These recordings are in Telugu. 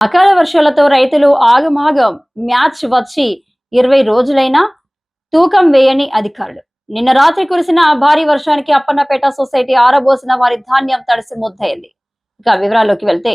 అకాల వర్షాలతో రైతులు ఆగమాగం మ్యాచ్ వచ్చి ఇరవై రోజులైనా తూకం వేయని అధికారులు. నిన్న రాత్రి కురిసిన భారీ వర్షానికి అప్పన్నపేట సొసైటీ ఆరబోసిన వారి ధాన్యం తడిసి ముద్దయింది. ఇక వివరాల్లోకి వెళ్తే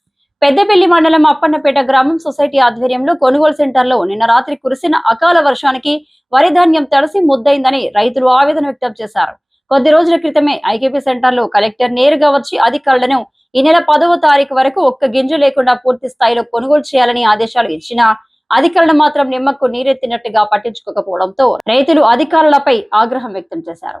పెద్దపల్లి మండలం అప్పన్నపేట గ్రామం సొసైటీ ఆధ్వర్యంలో కొనుగోలు సెంటర్లో నిన్న రాత్రి కురిసిన అకాల వర్షానికి వరి ధాన్యం తడిసి ముద్దయిందని రైతులు ఆవేదన వ్యక్తం చేశారు. కొద్ది రోజుల క్రితమే ఐకేపీ సెంటర్లో కలెక్టర్ నేరుగా వచ్చి అధికారులను ఈ నెల పదవ తారీఖు వరకు ఒక్క గింజ లేకుండా పూర్తి స్థాయిలో కొనుగోలు చేయాలని ఆదేశాలు ఇచ్చినా అధికారులు మాత్రం నిమ్మకు నీరెత్తినట్టుగా పట్టించుకోకపోవడంతో రైతులు అధికారులపై ఆగ్రహం వ్యక్తం చేశారు.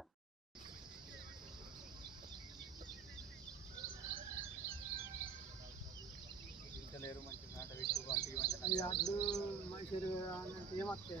ఏమొస్తాయి?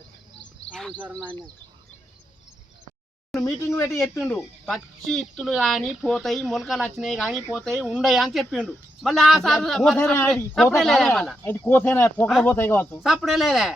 సార్ మీటింగ్ పెట్టి చెప్పిండు. పచ్చి ఇత్తులు కానీ పోతాయి మొలకలు వచ్చినాయి కానీ పోతాయి ఉండయి అని చెప్పిండు. మళ్ళీ ఆ సార్ సప్పుడే లేదే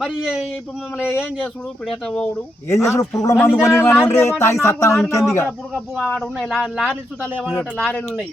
మరి ఇప్పుడు మమ్మల్ని ఏం చేసుడు? ఇప్పుడు ఎట్లా పోవుడు? ఏం చేసిన పురుగుల మందు కొని తాగి సత్తా ఆడ ఉన్నాయి. లారీలు లేవన్నట్టు లారీలు ఉన్నాయి.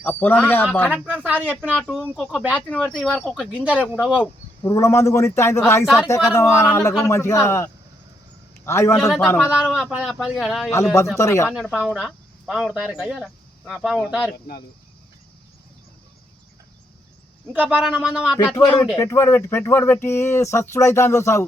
కలెక్టర్ సార్ చెప్పినట్టు ఇంకొక బ్యాచ్ని పెడితే ఇవాళ ఒక గింజ లేకుండా పోవు. పురుగుల మందు కొని తాగి సత్తే కదా వాళ్ళకు మంచిగా వాళ్ళు బతుకుతారు ఇక. పన్నెండు పావుడా? పావుడు తారీఖు అయ్యారా పావుడు తారీఖు. ఇంకా పరాణ మందం పెట్టుబడి. పెట్టుబడి పెట్టి పెట్టుబడి పెట్టి సచ్చుడు అవుతుందో సాగు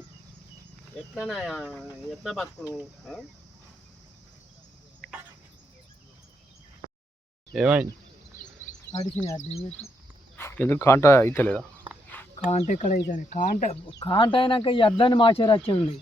ఎట్లనా ఎట్లా బతుకుడు? ఏమైంది? ఎందుకు కాంట అయితలేదా? కాంట ఎక్కడ కాంట కాంట అయినాక ఈ అద్దాన్ని మాచేరు వచ్చి ఉంది.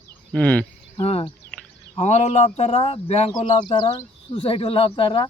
అమలు వాళ్ళు ఆపుతారా బ్యాంక్ వాళ్ళు ఆపుతారా సొసైటీ వాళ్ళు ఆపుతారా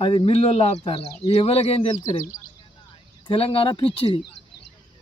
అది మిల్లు వాళ్ళు ఆపుతారా ఎవరికి ఏం తెలుస్తలేదు. తెలంగాణ పిచ్చిది.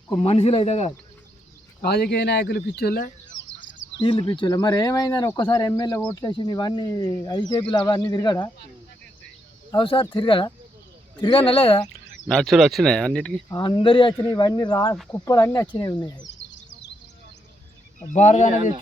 ఒక మనుషులు అయితే కాదు. రాజకీయ నాయకులు పిచ్చోళ్ళే వీళ్ళు పిచ్చోళ్ళే. మరి ఏమైందని ఒక్కసారి ఎమ్మెల్యే ఓట్లు వేసింది ఇవన్నీ ఐకేపీలు అవన్నీ తిరగడా? అవు సార్ తిరగడా? తిరగనా లేదా? మ్యాచ్లు వచ్చినాయి అన్నిటికీ. అందరి వచ్చినాయి ఇవన్నీ రా కుప్పలు అన్నీ వచ్చినాయి ఉన్నాయి. అవి భారత అనేది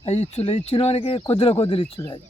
ఇచ్చులేదు అవి ఇచ్చులేదు ఇచ్చిన వానికి కొద్దిలో కొద్దిలో ఇచ్చుడు అది.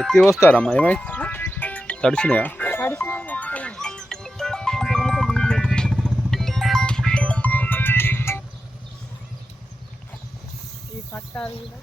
ఎత్తి వస్తారమ్మా ఏమై? తడిచినాయా ఈ పట్టాలు కూడా.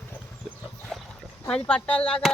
పది పట్టాల దాకా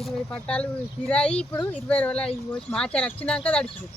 ఇరవై పట్టాలు కిరాయి ఇప్పుడు ఇరవై రోజులు మాచారు వచ్చినాక తడిచింది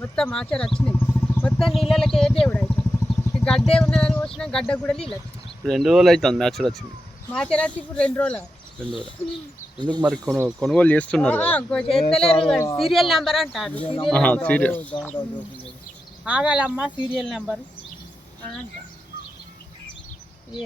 మొత్తం మాచారు వచ్చినాయి. మొత్తం నీళ్ళకి ఏ దేవుడు అయితే. ఈ గడ్డే ఉన్నదని పోసిన గడ్డ కూడా నీళ్ళు. రెండు రోజులు అవుతుంది మ్యాచ్లు వచ్చింది. మాచారు వచ్చి ఇప్పుడు రెండు రోజులు. రెండు రోజులు? ఎందుకు మరి కొను కొనుగోలు చేస్తున్నారు. చేస్తలేరు సీరియల్ నెంబర్ అంటారు. సీరియల్ ఆగాలమ్మా సీరియల్ నెంబర్.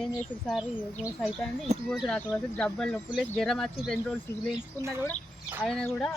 ఏం చేసారు సార్? గోస అవుతుంది ఇటు పోసి అటు పోసి డబ్బలు నొప్పులు జ్వరం వచ్చి రెండు రోజులు సిగులు వేయించుకున్నా కూడా ఆయన కూడా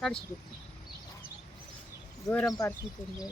తడిచిపోయి ఘోరం పరిస్థితి ఉంది.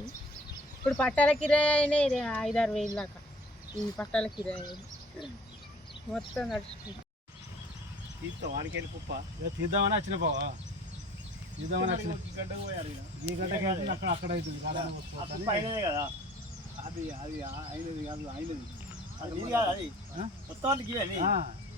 ఇప్పుడు పట్టాల కిరాయి అయినాయి ఇది ఐదారు వేలు దాకా. ఈ పట్టాల కిరాయి. మొత్తం తడిచిపోయింది తీస్తాం వాడికి వెళ్ళి కుప్ప తీద్దామని వచ్చిన బావా. తీద్దామని వచ్చిన గడ్డ పోయారు ఇక. ఈ గంటకి వెళ్తుంది, అక్కడ అక్కడ అవుతుంది కాదని వస్తుంది. ఆ కుప్ప అయినదే కదా. అది అది ఆ- అయినది కాదు అయినది. అది నీది కాదు అది.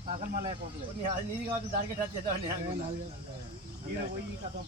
ఇవన్నీ మళ్ళీ అది. నీది దానికే టచ్ చేద్దామని పోయి కథం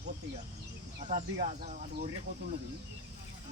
అటు అద్దిగా అటు-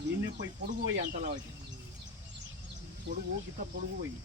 దీన్ని పోయి పొడుగు పోయి అంతలా వచ్చి. పొడుగు పొడుగు పోయి.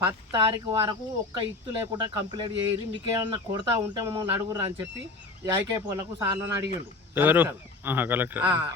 పది తారీఖు వరకు ఒక్క ఇత్తు లేకుండా కంప్లీట్ చేయరు. మీకేమన్నా కొడతా ఉంటే మమ్మల్ని అడుగురు అని చెప్పి ఈ ఐకే పోలకు సార్లను అడిగిండు.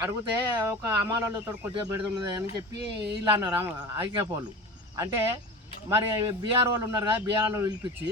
అడిగితే ఒక అమ్మాలతో కొద్దిగా పెడుతున్నది అని చెప్పి వీళ్ళు అన్నారు ఐకే పోలు. అంటే మరి బీఆర్ వాళ్ళు ఉన్నారు కదా బీఆర్ వాళ్ళు పిలిపించి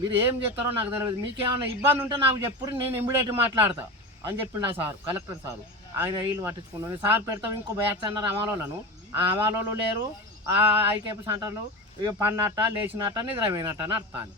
మీరు ఏం చేస్తారో నాకు తెలియదు. మీకేమైనా ఇబ్బంది ఉంటే నాకు చెప్పురు నేను ఇమ్మీడియట్ మాట్లాడతా అని చెప్పిండు ఆ సార్ కలెక్టర్ సారు. ఆయన వీళ్ళు పట్టించుకున్నాను సార్ పెడతాం ఇంకో బ్యాచ్ అన్నారు అమాలోలను ఆ అమాలోలు లేరు ఆ ఐకేపీ సెంటర్లు ఇక పన్నట్ట లేచినట్ట నిద్రపోయినట్ట అని అర్థాన్ని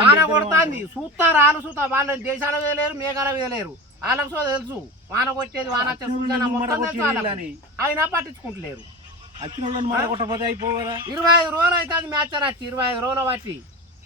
వాన కొడుతుంది. చూస్తారు వాళ్ళు చూస్తారు వాళ్ళని దేశాల వేయలేరు మేఘాల వేయలేరు. వాళ్ళకి సో తెలుసు. వాన కొట్టేది వాన. అయినా పట్టించుకుంటలేరు. ఇరవై ఐదు రోజులు అయితే అది మ్యాచ్ వచ్చి ఇరవై ఐదు రోజులు బట్టి.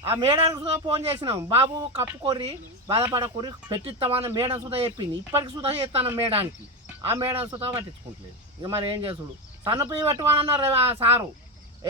ఆ మేడానికి సుధా ఫోన్ చేసినాం. బాబు కప్పుకొర్రి బాధపడకొర్రి పెట్టిస్తామని మేడం సుధా చెప్పింది. ఇప్పటికి సుధా చేస్తాను మేడానికి ఆ మేడం సుధా పట్టించుకుంటలేదు. ఇక మరి ఏం చేసుడు సన్నపి పెట్టమన్నారు ఆ సారు.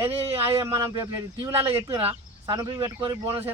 ఏది అయ్యే మనం టీవీలలో చెప్పిరా? సన్నపి పెట్టుకొని బోనస్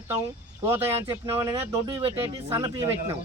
పోతాయి అని చెప్పిన వాళ్ళనే దొడ్డు పెట్టేటి సన్నపి పెట్టినాం.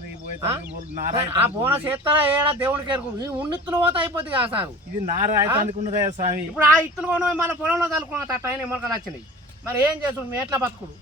ఆ? బోనస్ ఎత్తారా ఏడా? దేవుడికి ఎరుకు. ఈ ఉన్నిత్తులు పోతే అయిపోతుంది కదా సారు. ఇది నార అయితే ఉన్నదా స్వామి ఇప్పుడు ఆ ఇత్తులు కొనవి మన పొలంలో చల్లుకున్న తట్టయిన మొలకలు వచ్చినాయి. మరి ఏం చేసుడు మేము ఎట్లా బతుకుడు?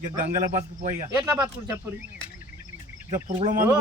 ఇక గంగల బతుకుపోయి ఇక. ఎట్లా బతుకుడు చెప్పురి ఇక పురుగుల మందు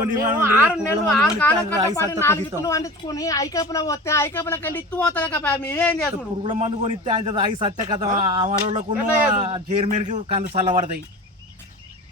ఆరు నెలలు ఆరు కాలం నాలుగు. ఇత్తులు వండించుకుని ఐకపులో వస్తే ఐకపులకి వెళ్ళి ఇత్తు పోతుంది కదా మేమేం చేసుడు? పురుగుల మందు కొని ఇస్తే ఆయన ఆగి సత్య కథ అమలులకు ఎట్లా చేసుడు? చైర్మన్కి కళ్ళు చల్లబడతాయి.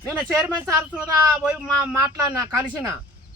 నేను చైర్మన్ సార్ చూదా పోయి మా మాట్లాడిన కలిసిన.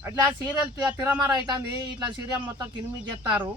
అట్లా సీరియల్ తిరమర అవుతుంది ఇట్లా సీరియల్ మొత్తం కినిమి చేస్తారు.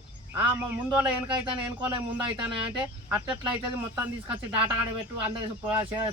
మా ముందు వాళ్ళ వెనక అవుతానే వెనుకోలే ముందు అవుతానే అంటే అట్టెట్లా అవుతుంది మొత్తం తీసుకొచ్చి డాటా కాడ పెట్టు అందరి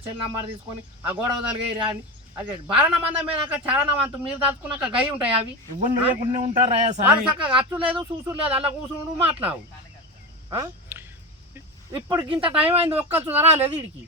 సెల్ నెంబర్ తీసుకొని ఆ గొడవ తలిగేరి అని. అదే బారణ మందం పోయినాక చాలా మంతు మీరు దాచుకున్నాక గై ఉంటాయి అవి. ఇవ్వని లేకుండా ఉంటారా చక్కగా అచ్చు లేదు చూసు లేదు అలా కూర్చుండు మాట్లాడు? ఇప్పుడు ఇంత టైం అయింది ఒక్క రాలేదు వీడికి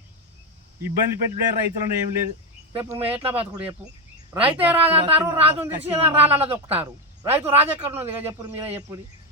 ఇబ్బంది పెట్టుడే రైతులను ఏం లేదు. చెప్పు మేము ఎట్లా బతుకుడు చెప్పు? రైతే రాజు అంటారు రాజుని తీసి రాళ్ళలో దొక్కుతారు. రైతు రాజు ఎక్కడ ఉంది ఇక చెప్పురు మీరే చెప్పురి ఆ?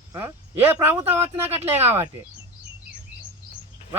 ఏ ప్రభుత్వం వచ్చినాక అట్లే కాబట్టి.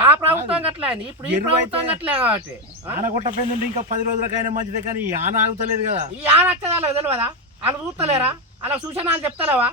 ఆ ప్రభుత్వం అట్లే అని ఇప్పుడు ఈ ప్రభుత్వం అట్లే కాబట్టి. ఆ? ఆన కొట్టపోయిందంటే ఇంకా పది రోజులకైనా మంచిదే కానీ ఈ ఆన ఆగుతలేదు కదా. ఈ ఆనచ్చదా తెలియదా? వాళ్ళు చూస్తలేరా? అలా సూచనలు చెప్తలేవా?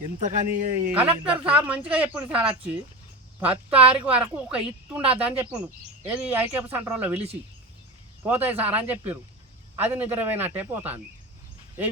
ఎంత కానీ కలెక్టర్ సార్ మంచిగా చెప్పిండు సార్ వచ్చి పది తారీఖు వరకు ఒక ఇత్తు ఉండద్దు అని చెప్పిండు. ఏది ఐకేపీ సెంటర్లో పిలిచి పోతాయి సార్ అని చెప్పారు అది నిద్రపోయినట్టే పోతాంది.